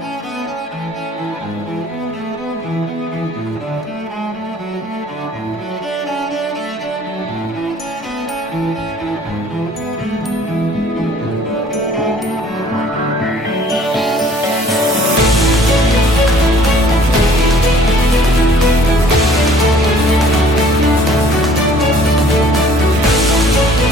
こう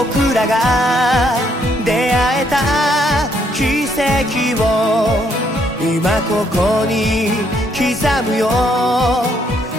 僕らが出会えた奇跡を今ここに刻むよ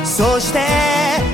そして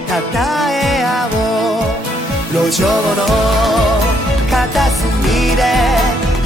たたえ合おう路上の片隅で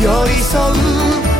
寄り添う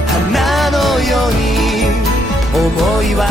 花のように思いは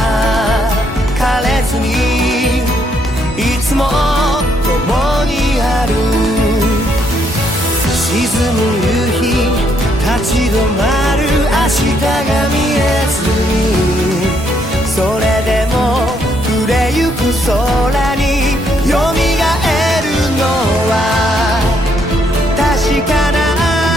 枯れずにいつも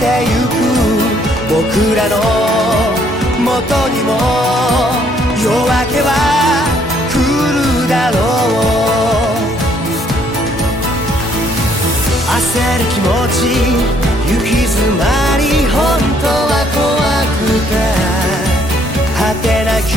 てゆく僕らの元にも夜明けは来るだろう焦る気持ち行き詰まり本当は怖くて果てなき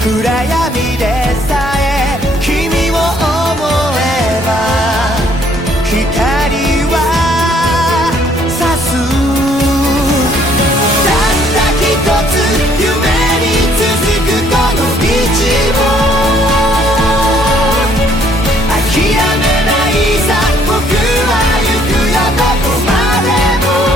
暗闇でさ